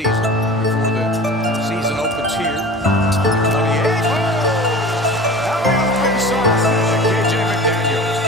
season before the season opens here. 28. Out on the weak side, KJ McDaniels.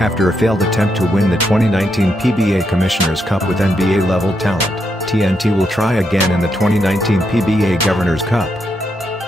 After a failed attempt to win the 2019 PBA Commissioner's Cup with NBA-level talent, TNT will try again in the 2019 PBA Governor's Cup.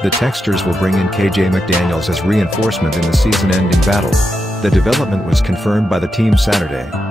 The Texters will bring in KJ McDaniels as reinforcement in the season-ending battle. The development was confirmed by the team Saturday.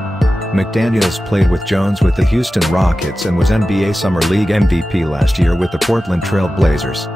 McDaniels played with Jones with the Houston Rockets and was NBA Summer League MVP last year with the Portland Trail Blazers.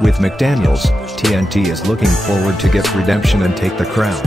With McDaniels, TNT is looking forward to get redemption and take the crown.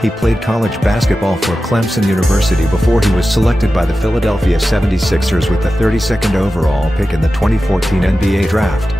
He played college basketball for Clemson University before he was selected by the Philadelphia 76ers with the 32nd overall pick in the 2014 NBA Draft.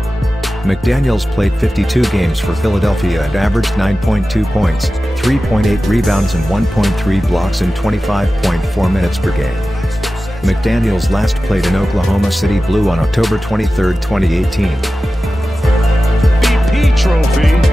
McDaniels played 52 games for Philadelphia and averaged 9.2 points, 3.8 rebounds and 1.3 blocks in 25.4 minutes per game. McDaniels last played in Oklahoma City Blue on October 23, 2018. BP Trophy